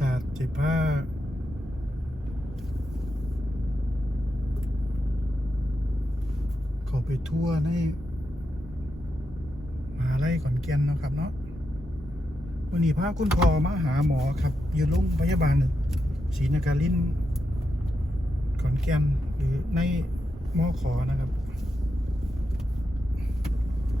ชาติสิผ้าขาไปทั่วในมหาลัยขอนแก่นนะครับเนาะวันนี้พาคุณพ่อมาหาหมอครับ อยู่โรงพยาบาลศรีนครินขอนแก่นหรือในมอขอนะครับ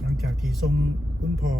หลังจากที่ส่งคุณพ่อ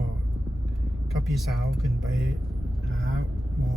กับพี่สาวขึ้นไปหาหมอ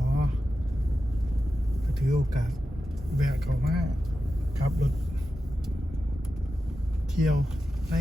ก็ถื อโอกาสแวะเขามาขับรถเที่ยวใน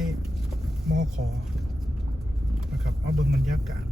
มอขอนะครับ เอาเบิ่งบรรยากาศ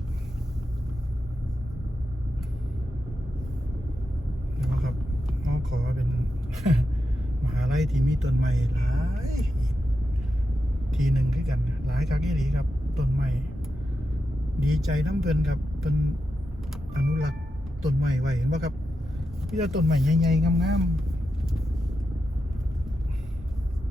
นะครับมอขอเป็น มหาลัยที่มีต้นไม้หลาย ทีหนึ่งคือกัน หลายครั้งที่หลีครับต้นไม้ดีใจน้ำเพลินครับเป็นอนุรักษ์ต้นไม้ไว้เห็นป่ะครับ พี่จะต้นไม้ใหญ่ๆงามๆ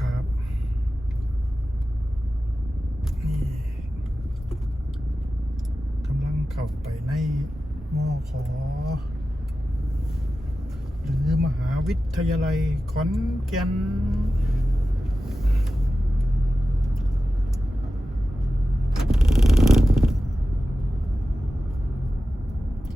ครับนี่กำลังเข้าไปในมอขอ หรือมหาวิทยาลัยขอนแก่น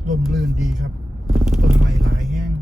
ลมลื่นดีครับต้นไม้หลายแห้ง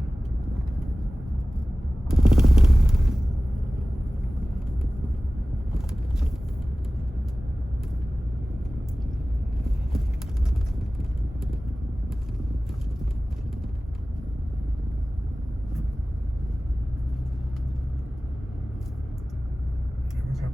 นะครับ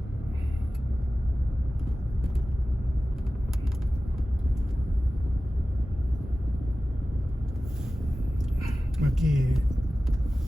เมื่อกี้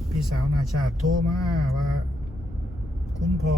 พี่ สาวนาชาติโทรมาว่า คุณพ่อ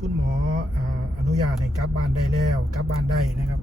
คุณหมอออนุญาตให้กลับบ้านได้แล้วกลับบ้านได้นะครับ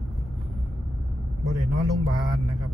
บ่ได้นอนโรงพยาบาลนะครับ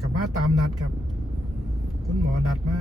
กลับมาตามนัดครับ คุณหมอนัดมา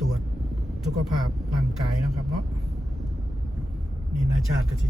ตรวจสุขภาพร่างกายนะครับเนาะนี่นาชาติก็สิ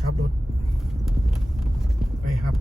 ขับรถไปครับ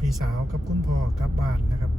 พี่สาวกับคุณพ่อกลับบ้านนะครับ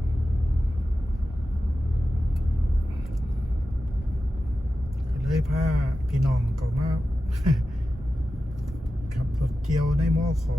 ก็ เลยพาพี่น้องเขามากขับรถเที่ยวในมอขอ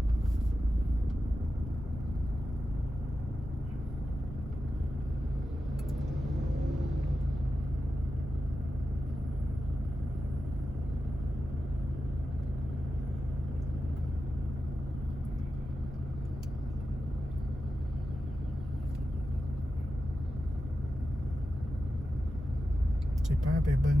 สิพาไปเบิง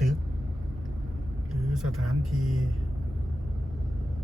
ตึก หรือสถานที่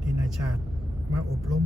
ที่นายชาติมาอบรม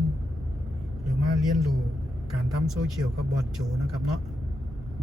หรือมาเรียนรู้การทำโซเชียลกับบอดโจนะครับเนาะ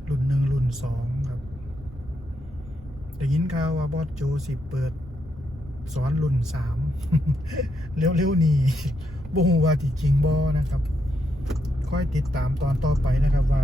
รุ่นหนึ่งรุ่นสองครับได้ยินข่าวว่าบอดโจสิเปิดสอนรุ่นสามเร็วๆนี้บ่ฮู้ว่าที่จริงบ่นะครับ ค่อยติดตามตอนต่อไปนะครับว่า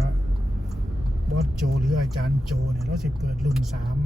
บอสโจ หรืออาจารย์โจเนี่ยเราสิเปิดรุ่นสาม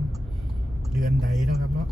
เดือนใดนะครับเนาะ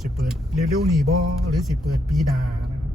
สิเปิดเร็วๆนี่บอหรือสิเปิดปีดานะครับ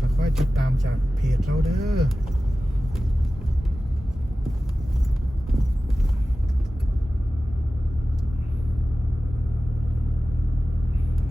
ก็ค่อยติดตามจากเพจเราเด้อ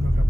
นะครับ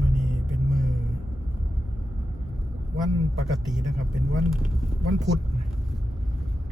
มื่อนี้เป็นมือ วัน ปกตินะครับ เป็นวันวันพุธ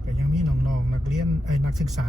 ก็ยังมีน้องๆนักเรียนไอ้นักศึกษา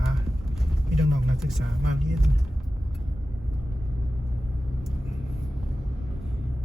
มีน้องๆนักศึกษามาเรียน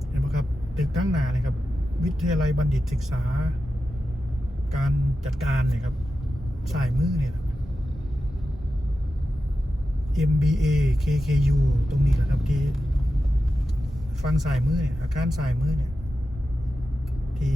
เห็นไหมครับตึกตั้งหนาเลยครับ วิทยาลัยบัณฑิตศึกษา การจัดการเนี่ยครับสายมือเนี่ย MBA KKU ตรงนี้แหละครับที่ฟังสายมือเนี่ยอาคารสายมือเนี่ย ที่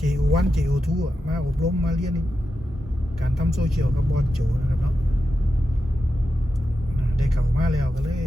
JO1 JO2 อะมาอบรมมาเรียนการทำโซเชียลกับบอลโจนะครับเนาะได้เข้ามาแล้วก็เลย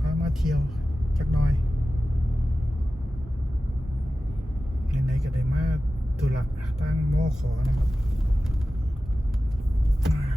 พามาเที่ยวจักหน่อยไหนๆก็ได้มาตุลักตั้งหม้อขอนะครับ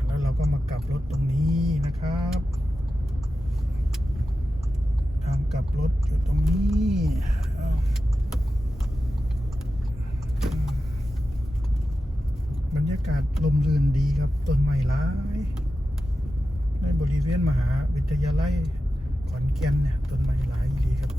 แล้วเราก็มากลับรถตรงนี้นะครับ ทางกลับรถอยู่ตรงนี้อ้าวอืมบ รรยากาศลมรื่นดีครับต้นไม้หลาย ในบริเวณมหาวิทยาลัยขอนแก่นเนี่ยต้นไม้หลายดีครับ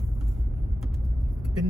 เป็น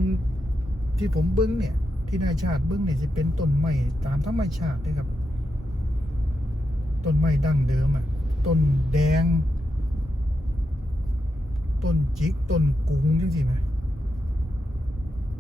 ที่ผมบิ้งเนี่ย ที่นายชาติบิ้งเนี่ยจะเป็นต้นไม้ตามธรรมชาติเลยครับต้นไม้ดั้งเดิมอะต้นแดง ต้นจิกต้นกุ้งจริงๆไหม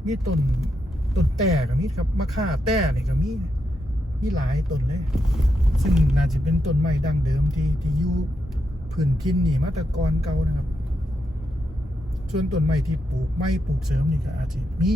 มีต้นต้นแต่กับมีครับมะข่าแต่นี่ก็มี มีหลายต้นเลย ซึ่งน่าจะเป็นต้นไม้ดั้งเดิมที่ที่อยู่พื้นทินนี่มาต่ก่อนเก่านะครับ ส่วนต้นไม้ที่ปลูกไม้ปลูกเสริมนี่ก็อาจจะมี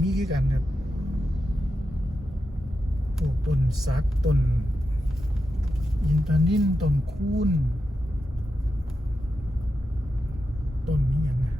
มีคือกันครับพวกต้นสักต้นอินทนินต้นคูนต้นนี้อย่างนะ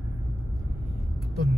ต้น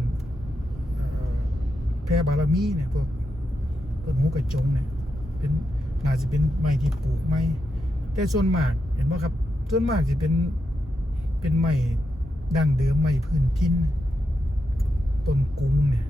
แพรบารมีเนี่ยพวกต้นหูกระจงเนี่ย เป็นน่าจะเป็นไม้ที่ปลูกไม้แต่ส่วนมากเห็นไหมครับ ส่วนมากจะเป็นเป็นไม้ดั้งเดิมไม้พื้นทินต้นกุ้งเนี่ย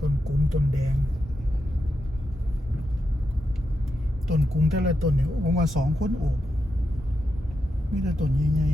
ต้นกุ้งต้นแดงต้นกุ้งแต่ละต้นเนี่ยผมว่าสองคนโอบมีแต่ต้นใหญ่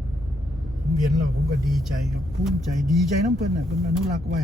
ๆผมเห็นแล้วผมก็ดีใจครับภูมิใจดีใจน้ำเพิ่นน่ะเป็นอนุรักษ์ไว้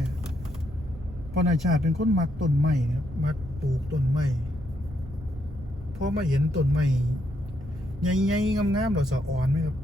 พราะนายชาติเป็นคนมักต้นไม้นะครับมัก ลูกต้นไม้พอมาเห็นต้นไม้ใหญ่ๆงามๆเราสะอ่อนไหมครับ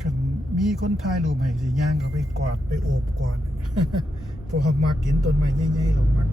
คันมีคนถ่ายรูปให้สิย่างก็ไปกอดไปโอบก่อนพราะเขากเห็นต้นไม้ใหญ่ๆเรามัก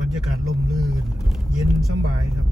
บรรยากาศลมลื่น เย็นสบายครับ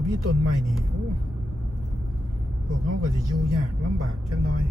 บ่มีต้นไม้นี่โอ้พวกเขาก็จะอยู่ยากลำบากจังน้อย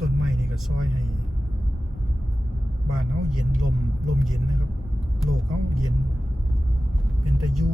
ต้นไม้นี่ก็ซอยให้บ้านเขาเย็นลมลมเย็นนะครับ โลกเขาเย็น เป็นตะยู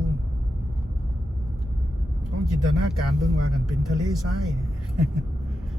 ต้องจินตนาการเบิ่งว่ากันเป็นทะเลทรายเนี่ย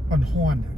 อ่อนนะ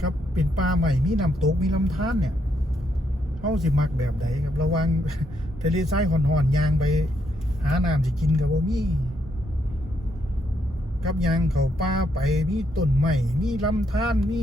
ครับเป็นป่าใหม่มีน้ำตกมีลำธารเนี่ยเขาสิมักแบบใดครับ ระวังทะเลทรายห่อนๆยางไป หาน้ำสิกินกับบ่มีกับยางเขาป่าไปมีต้นใหม่มีลำธารมี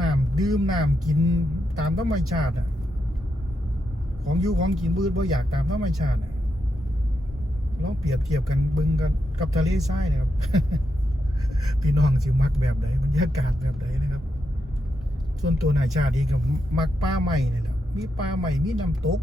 น้ำดื่มน้ำกินตามธรรมชาติอะ ของอยู่ของกินบืดบ่อยากตามธรรมชาติอะลองเปรียบเทียบกันบึงกันกับทะเลทรายนะครับ พี่น้องสิมักแบบใดบรรยากาศแบบใดนะครับ ส่วนตัวนายชาติเองก็มักป่าใหม่นี่แหละมีป่าใหม่มีน้ำตก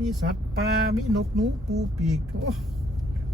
มีสัตว์ป่ามีนกหนูปูปีกโอ้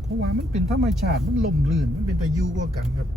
เพราะว่ามันเป็นธรรมชาติมันลมลื่นมันเป็นตะยูกว่ากันครับ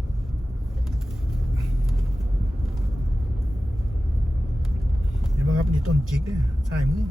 เห็นไหมครับนี่ต้นจิกเนี่ยใช่มือ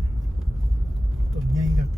ต้นใหญ่ครับ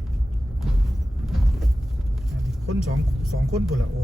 คนสองสองคนปุ่นละโอ้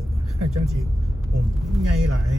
จังสีผมใหญ่หลาย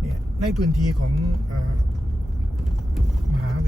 เนี่ยในพื้นที่ของอ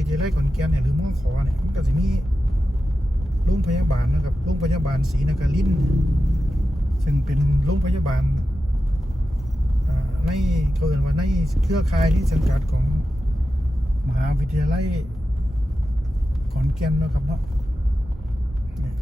วิทยาลัยขอนแก่นเนี่ยหรือม่วงขอเนี่ยมันก็จะมีโรงพยาบาลนะครับโรงพยาบาลศรีนครินทร์ซึ่งเป็นโรงพยาบาลในเขาเรียว่าในเครือข่ายที่สังกัดของมหาวิทยาลัยขอนแก่นนะครับเนาะเนี่ย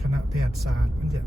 คณะแพทยศาสตร์มันจะ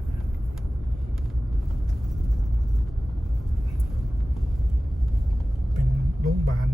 เป็นโรงพยาบาล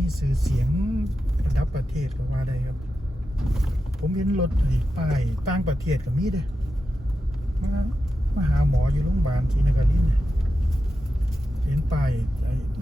มีสื่อเสียงระดับประเทศก็ว่าได้ครับ ผมเห็นรถนี่ป้ายต่างประเทศก็มีเด้มามาหาหมออยู่โรงพยาบาลศรีนครินทร์เนี่ยเห็นป้าย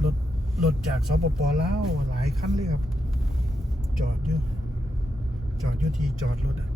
รถรถจากสปปลาวหลายคันเลยครับ จอดอยู่จอดอยู่ที่จอดรถอะ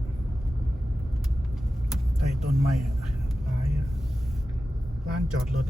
ใต้ต้นไม้อะหลายอะร้านจอดรถ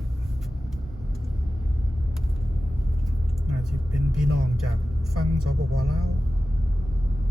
สิเป็นพี่น้องจากฟังสปปลาว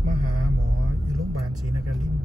มาหาหมออยู่โรงพยาบาลศรีนครินทร์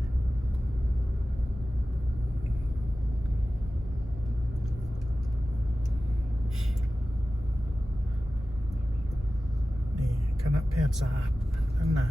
นี่คณะแพทยศาสตร์ทั้งนา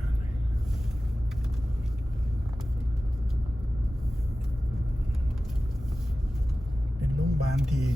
เป็นโรงพยาบาลที่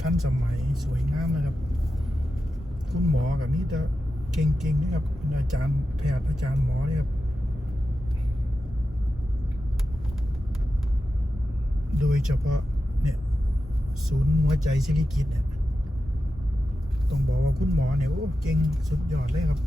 ท่านสมัยสวยงามนะครับ คุณหมอกับนี่จะเก่งๆนะครับเป็นอาจารย์แพทย์อาจารย์หมอเนี่ยครับโดยเฉพาะเนี่ยศูนย์หัวใจศิริกิตเนี่ยต้องบอกว่าคุณหมอเนี่ยโอ้เก่งสุดยอดเลยครับ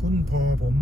คุณพอผม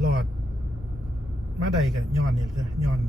หลอดมาใดกับย้อนเนี่ยเลยย้อน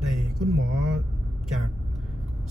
ได้คุณหมอจาก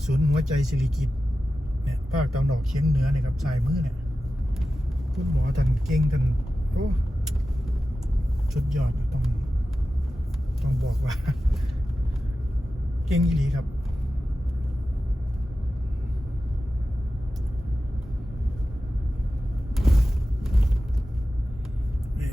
ศูนย์หัวใจศิริกิตเนี่ยภาคตะวันออกเฉียงเหนือเนี่ยครับสายมือเนี่ยคุณหมอท่านเก่งท่านโอ้สุดยอดต้องต้องบอกว่า เก่งอีหลีครับนี่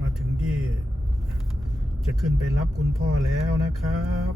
มาถึงที่จะขึ้นไปรับคุณพ่อแล้วนะครับ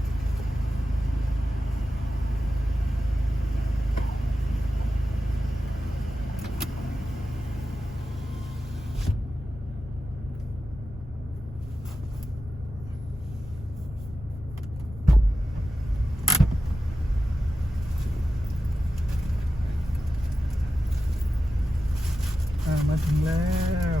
แล้ว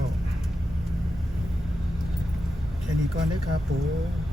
แค่นี้ก่อนเด้อครับผม